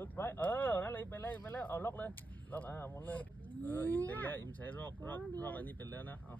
ลึกไว้เออนั่นเลยไปเลยไปแล้วเอาล็อกเลยล็อกอะหมุนเลยเอออิมเป็นแล้วอิมใช้ล็อกรอกรอกอันนี้เป็นแล้วนะเอา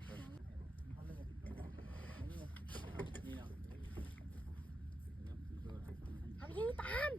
เอายิงตาม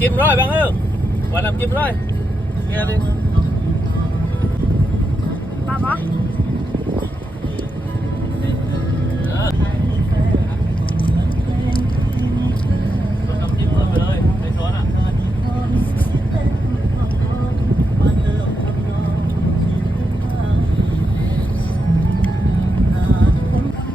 กิมร้อยบ้างเออวันน้ำจิ้มร้อยเนี่ยดิ Ba bó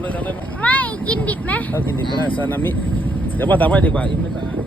เลยทำเลยไม่กินดิบไหมถ้ากินดิบก็ได้ซานามิ เดี๋ยวว่าตามไว้ดีกว่าอิ่มไม่ตายอะ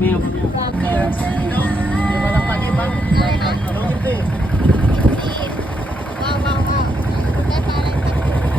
แมวครับแมว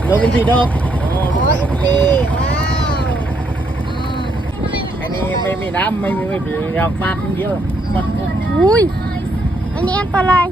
โลกินสีดอกอันนี้ไม่มีน้ำไม่มีไม่มีเดี๋ยวามันเดียวฟอุ้ย อันนี้อันตราย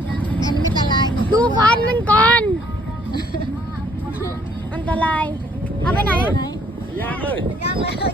ดูฟันมันก่อน อันตราย เอาไปไหน ย่างเลยย่างเลย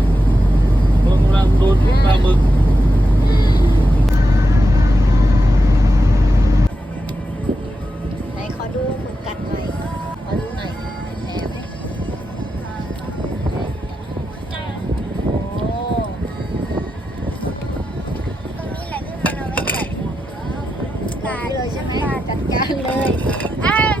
哎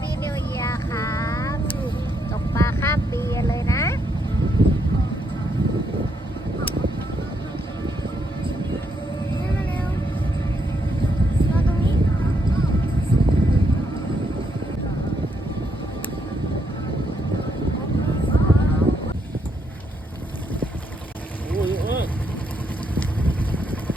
Happy New Year ค่ะ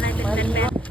Này 来